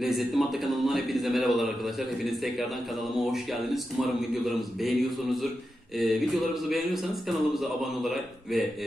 Lezzetli Madde kanalından hepinize merhabalar arkadaşlar. Hepiniz tekrardan kanalıma hoş geldiniz. Umarım videolarımızı beğeniyorsunuzdur. Ee, videolarımızı beğeniyorsanız kanalımıza abone olarak ve e,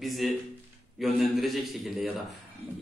bizi yönlendirecek şekilde ya da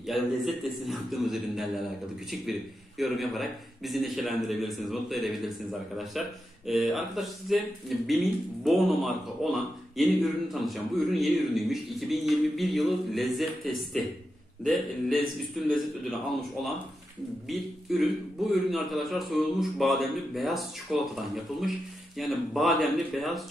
yani lezzet testini yaptığımız ürünlerle alakalı küçük bir yorum yaparak bizi neşelendirebilirsiniz, mutlu edebilirsiniz arkadaşlar. Ee, arkadaşlar size BİM'in Bono marka olan yeni ürünü tanıtacağım. Bu ürün yeni ürünüymüş. 2021 yılı lezzet testi de lez, üstün lezzet ödülü almış olan bir ürün. Bu ürün arkadaşlar soyulmuş bademli beyaz çikolatadan yapılmış. Yani bademli beyaz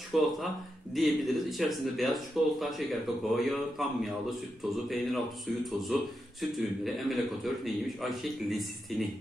çikolata diyebiliriz. İçerisinde beyaz çikolata, şeker, kakao, yağı, tam yağlı, süt tozu, peynir altı suyu tozu, süt ürünleri, emelekatör neymiş? Ayçiçek lisitini.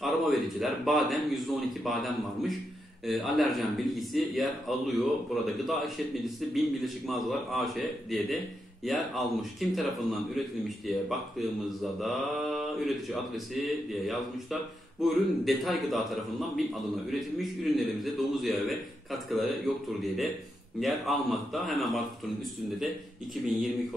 Aroma vericiler, badem, %12 badem varmış. E, alerjen bilgisi yer alıyor. Burada gıda işletmecisi Bin Birleşik Mağazalar AŞ diye de yer almış. Kim tarafından üretilmiş diye baktığımızda da üretici adresi diye yazmışlar. Bu ürün detay gıda tarafından bin adına üretilmiş. Ürünlerimizde domuz yağı ve katkıları yoktur diye de yer almakta. Hemen barkodunun üstünde de 2022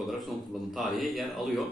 olarak son kullanım tarihi yer alıyor.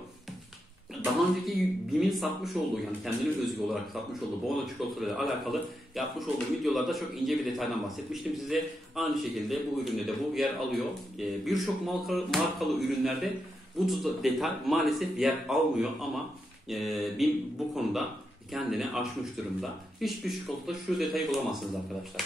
Daha önceki BİM'in satmış olduğu yani kendine özgü olarak satmış olduğu Bono çikolatalarıyla alakalı yapmış olduğum videolarda çok ince bir detaydan bahsetmiştim size. Aynı şekilde bu üründe de bu yer alıyor. Ee, Birçok markalı, markalı ürünlerde bu detay maalesef yer almıyor ama e, BİM bu konuda kendini aşmış durumda. Hiçbir çikolatada şu detayı bulamazsınız arkadaşlar.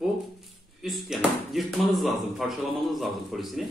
Bu üst yani yırtmanız lazım, parçalamanız lazım polisini.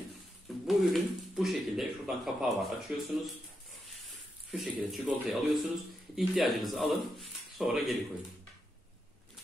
Bu ürün bu şekilde şuradan kapağı var açıyorsunuz. Şu şekilde çikolatayı alıyorsunuz. İhtiyacınızı alın sonra geri koyun.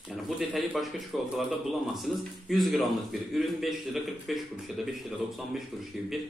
Yani bu detayı başka çikolatalarda bulamazsınız. 100 gramlık bir ürün 5 lira 45 kuruş ya da 5 lira 95 kuruş gibi bir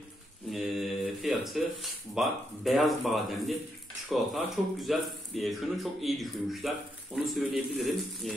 e, fiyatı var. Beyaz bademli çikolata çok güzel. E, şunu çok iyi düşünmüşler. Onu söyleyebilirim. E,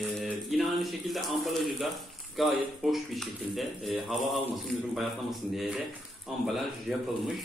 yine aynı şekilde ambalajı da gayet hoş bir şekilde e, hava almasın, ürün bayatlamasın diye de ambalaj yapılmış.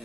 Ee,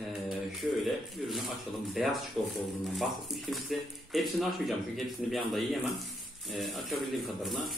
şöyle ürünü açalım. Beyaz çikolata olduğundan bahsetmiştim size. Hepsini açmayacağım çünkü hepsini bir anda yiyemem. Ee, açabildiğim kadarına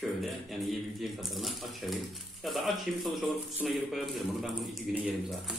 şöyle yani yiyebileceğim kadarına açayım. Ya da açayım sonuç olarak kutusuna geri koyabilirim bunu. Ben bunu iki güne yerim zaten.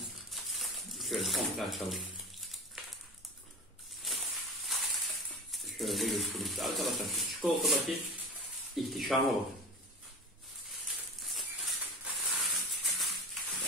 Şöyle komple açalım. Şöyle göstereyim size. Arkadaşlar şu çikolatadaki ihtişama bakın.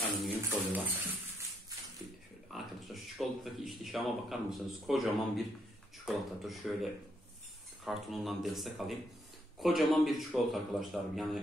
Alüminyum folyo var. Çikolatadaki ihtişama bakar mısınız? Kocaman bir çikolatadır. Şöyle kartonundan destek alayım. Kocaman bir çikolata arkadaşlar. Yani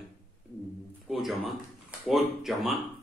kocaman, kocaman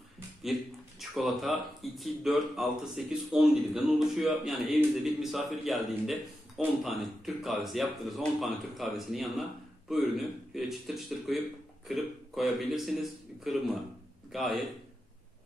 bir çikolata 2, 4, 6, 8, 10 dilimden oluşuyor. Yani evinizde bir misafir geldiğinde 10 tane Türk kahvesi yaptınız. 10 tane Türk kahvesinin yanına bu ürünü böyle çıtır çıtır koyup kırıp koyabilirsiniz. Kırımı gayet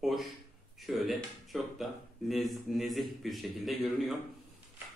hoş. Şöyle çok da nez, nezih bir şekilde görünüyor.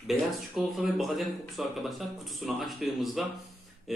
Beyaz çikolata ve badem kokusu arkadaşlar kutusunu açtığımızda e,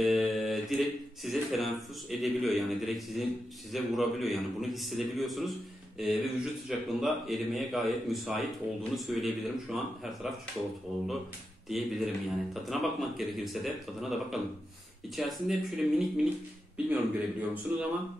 direkt size teneffüs edebiliyor. Yani direkt sizin size vurabiliyor. Yani bunu hissedebiliyorsunuz. E, ve vücut sıcaklığında erimeye gayet müsait olduğunu söyleyebilirim. Şu an her taraf çikolata oldu diyebilirim yani. Tadına bakmak gerekirse de tadına da bakalım. İçerisinde şöyle minik minik bilmiyorum görebiliyor musunuz ama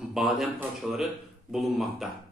badem parçaları bulunmakta.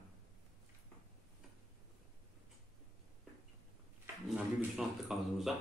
Yani bir bütün attık ağzımıza.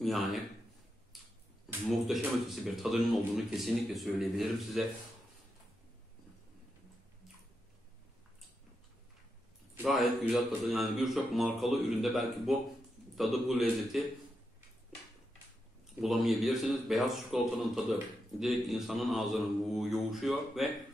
Yani muhteşem ötesi bir tadının olduğunu kesinlikle söyleyebilirim size. Gayet güzel tadı. Yani birçok markalı üründe belki bu tadı, bu lezzeti bulamayabilirsiniz. Beyaz çikolatanın tadı direkt insanın ağzına yoğuşuyor ve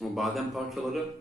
o badem parçaları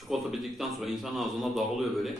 çikolata bittikten sonra insan ağzına dağılıyor böyle.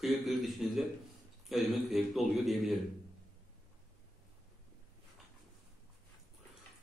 Kıyır kıyır dişinizde elimin kıyıklı oluyor diyebilirim.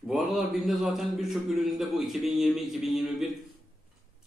Bu aralar BİM'de zaten birçok ürününde bu 2020-2021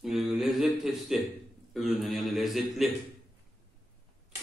e, lezzet testi ürünleri yani lezzetli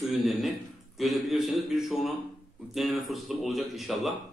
ürünlerini görebilirsiniz. Birçoğunu deneme fırsatım olacak inşallah.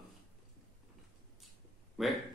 Ve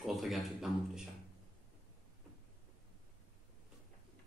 çikolata gerçekten muhteşem.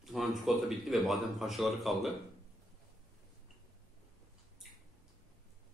Şu an çikolata bitti ve badem parçaları kaldı.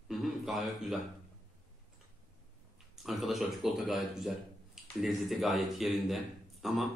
Hı hı, gayet güzel. Arkadaşlar çikolata gayet güzel. Lezzeti gayet yerinde ama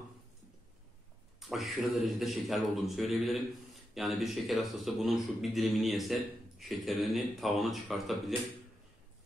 aşırı derecede şekerli olduğunu söyleyebilirim. Yani bir şeker hastası bunun şu bir dilimini yese şekerini tavana çıkartabilir.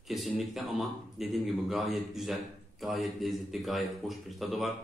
Kesinlikle ama dediğim gibi gayet güzel, gayet lezzetli, gayet hoş bir tadı var.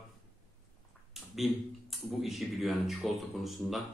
BİM bu işi biliyor yani çikolata konusunda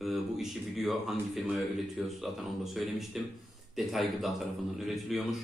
e, bu işi biliyor. Hangi firmaya üretiyor zaten onu da söylemiştim. Detay Gıda tarafından üretiliyormuş.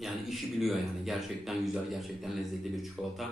Yani işi biliyor yani. Gerçekten güzel, gerçekten lezzetli bir çikolata.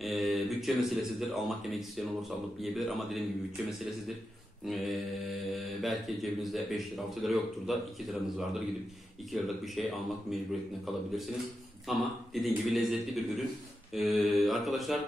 E, bütçe meselesidir. Almak yemek isteyen olursa alıp yiyebilir ama dediğim gibi bütçe meselesidir. E, belki cebinizde 5 lira 6 lira yoktur da 2 liranız vardır. Gidip 2 liralık bir şey almak mecburiyetinde kalabilirsiniz. Ama dediğim gibi lezzetli bir ürün. E, arkadaşlar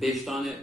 5 tane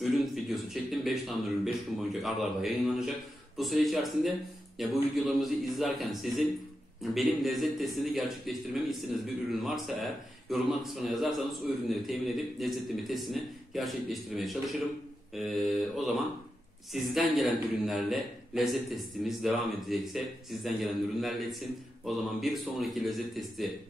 ürün videosu çektim. 5 tane ürün 5 gün boyunca arda arda yayınlanacak. Bu süre içerisinde ya bu videolarımızı izlerken sizin benim lezzet testini gerçekleştirmemi istediğiniz bir ürün varsa eğer yorumlar kısmına yazarsanız o ürünleri temin edip lezzetleme testini gerçekleştirmeye çalışırım. Ee, o zaman sizden gelen ürünlerle lezzet testimiz devam edecekse sizden gelen ürünlerle etsin. O zaman bir sonraki lezzet testi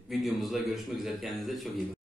videomuzda görüşmek üzere. Kendinize çok iyi bakın.